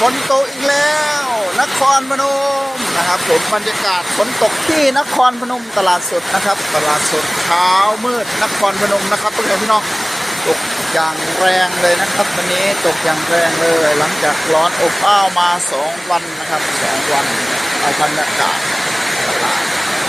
ฝนตกอีกแล้ว นครพนมนะครับผมบรรยากาศฝนตกที่นครพนมตลาดสดนะครับ ตลาดสดเช้ามืดนครพนมนะครับเพื่อนพี่น้องตกอย่างแรงเลยนะครับวันนี้ตกอย่างแรงเลย หลังจากร้อนอบอ้าวมาสองวันนะครับสองวันเอาบรรยากาศตลาด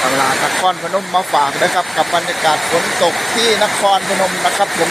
ตลาดนครพนมมาฝากนะครับ กับบรรยากาศฝนตกที่นครพนมนะครับผม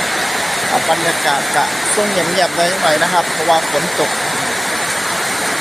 อาบรรยากาศกะช่วงเงียบๆหน่อยนะครับเพราะว่าฝนตก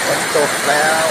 ฝนตกแล้ว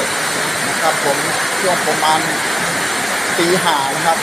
นะครับผมช่วงประมาณตีห่านะครับ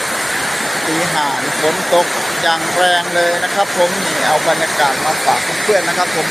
ตีห่าฝนตกอย่างแรงเลยนะครับ ผมนี่เอาบรรยากาศมาฝากเพื่อนๆนะครับ ผม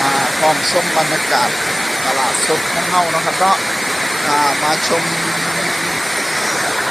อ่าพร้อมชมบรรยากาศตลาดสดของเฮานะครับก็มาชม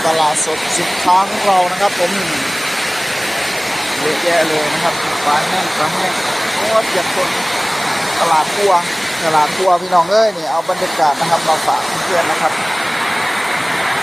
ตลาดสดสินค้าของเรานะครับ ผมเยอะแยะเลยนะครับปลาแห้งปลาแห้งโอ้เปียกคนตลาดกัว ตลาดทัวพี่น้องเอ้ยนี่เอาบรรยากาศนะครับมาฝากเพื่อนนะครับ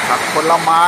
ผักผลไม้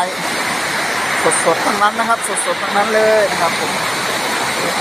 สดๆทั้งนั้นนะครับ สดๆทั้งนั้นเลยนะครับผม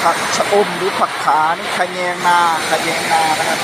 ผักชะอมหรือผักขานี่ขะแยงนาขะแยงนานะครับ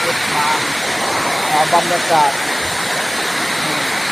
เก็บมาเอาบรรยากาศ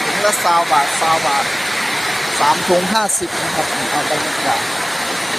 ถุงละสาวบาทสาวบาทสามถุงห้าสิบนะครับเอาบรรยากาศ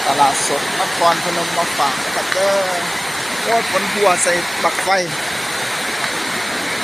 ตลาดสดนครพนมมาฝากนะครับเด้อโอ้ยฝนบัวใส่ปักไฟ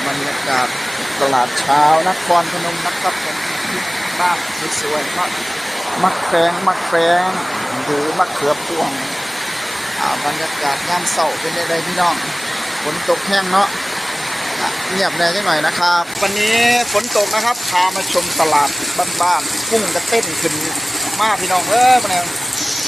บรรยากาศตลาดเช้านครพนมนะครับผมบ้านสวยๆมากมักแฟงมักแฟงหรือมักเขือพวงอ่าบรรยากาศยามเสาร์เป็นยังไงพี่น้องฝนตกแห้งเนาะอะเงียบเลยจังหน่อยนะครับ วันนี้ฝนตกนะครับพามาชมตลาดบ้านๆกุ้งจะเต้นขึ้นมากพี่น้องเออมาแนว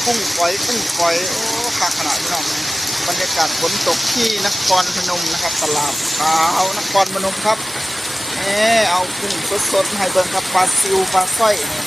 กุ้งฝอยกุ้งฝอยโอ้คักขนาดพี่น้อง บรรยากาศฝนตกที่นครพนมนะครับ ตลาดเช้านครพนมครับเออเอากุ้งสดๆให้เบิ่งครับปลาซิวปลาสร้อยนี่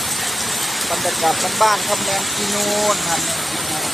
บรรยากาศบ้านๆครับแมงกีนูนครับแมงกีนูน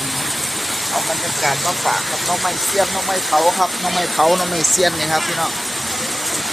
เอาบรรยากาศมาฝากครับน้องไม้เสียนน้องไม้เผาครับน้องไม้เผาน้องไม้เสียนนี่ครับพี่น้อง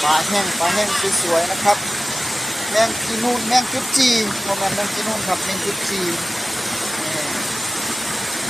ปลาแห้งปลาแห้งสวยๆนะครับ แมงกีนูนแมงจุดจีโมแมนแมงกีนูนครับแมงจุดจี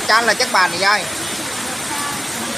จานละจักบาทนี่ยาย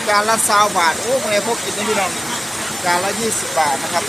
จานละสาวบาท โอ้เมื่อพวกกินนี่พี่น้องจานละยี่สิบบาทนะครับ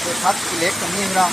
เป็นพักกิเล็กกับนี่พี่น้อง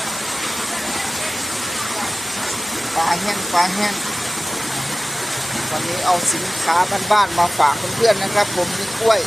ปลาแห้งปลาแห้งวันนี้เอาสินค้าบ้านๆมาฝากเพื่อนๆนะครับ ผมมีกล้วย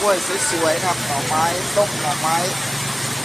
กล้วยสวยๆครับหน่อไม้ต้มหน่อไม้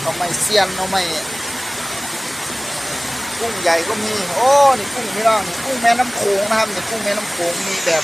หน่อไม้เสียนหน่อไม้กุ้งใหญ่ก็มีโอ้นี่กุ้งพี่น้องนี่กุ้งแม่น้ำโขงนะครับนี่กุ้งแม่น้ำโขงมีแบบ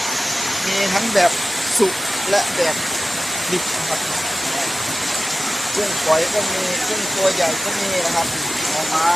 มีทั้งแบบ สุกและแบบดิบนะครับกุ้งฝอยก็มีกุ้งตัวใหญ่ก็มีนะครับออกมา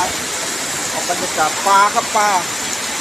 เอาบรรยากาศปลาครับปลา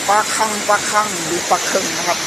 ปลาคังปลาคังหรือปลาเคึงนะครับ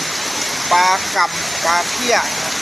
ปลากำปลาเพี้ยนะครับ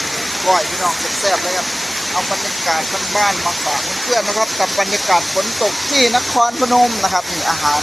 ก้อยพี่น้องแซ่บๆเลยครับเอาบรรยากาศบ้านๆมาฝากเพื่อนๆนะครับ กับบรรยากาศฝนตกที่นครพนมนะครับมีอาหาร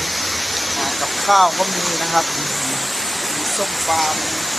กับข้าวก็มีนะครับมีส้มปลามี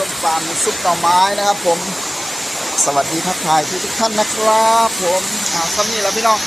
ส้มปลามีซุปหน่อไม้นะครับ ผมสวัสดีทักทายทุกทุกท่านนะครับผมอ่าซ้ำนี่แล้วพี่น้อง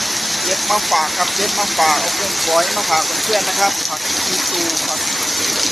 เย็บมาฝากครับเย็บมาฝากเอาเครื่องฝอยมาฝากเพื่อนๆนะครับผักชีตูผัก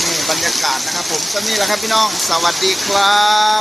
นี่บรรยากาศนะครับ ผมซ้ำนี่แล้วครับพี่น้อง สวัสดีครับ